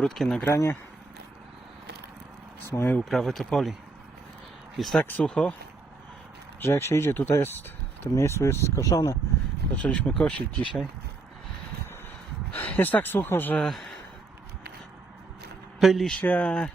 krótkie nagranie z mojej uprawy topoli. Jest tak sucho, że jak się idzie, tutaj jest, w tym miejscu jest skoszone. Zaczęliśmy kosić dzisiaj. Jest tak sucho, że pyli się,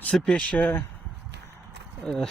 sypie się e,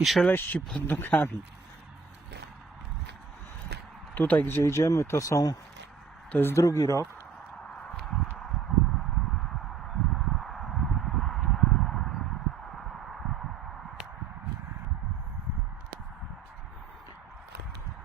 i szeleści pod nogami. Tutaj, gdzie idziemy, to są, to jest drugi rok.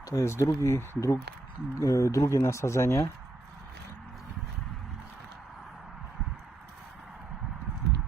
To jest drugi, dru, e, drugie nasadzenie.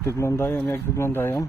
Wyglądają jak wyglądają.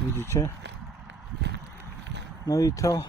Widzicie? No i to,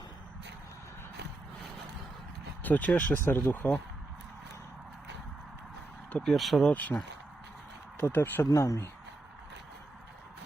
co cieszy serducho, to pierwszoroczne. To te przed nami.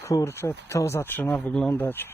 Kurczę, to zaczyna wyglądać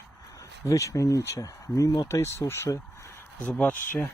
wyśmienicie. Mimo tej suszy, zobaczcie,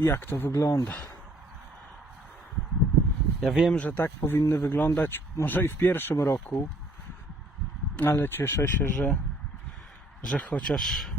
jak to wygląda. Ja wiem, że tak powinny wyglądać może i w pierwszym roku, ale cieszę się, że, że chociaż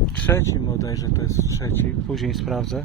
w trzecim bodajże to jest trzeci, później sprawdzę,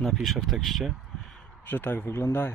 napiszę w tekście, że tak wyglądają.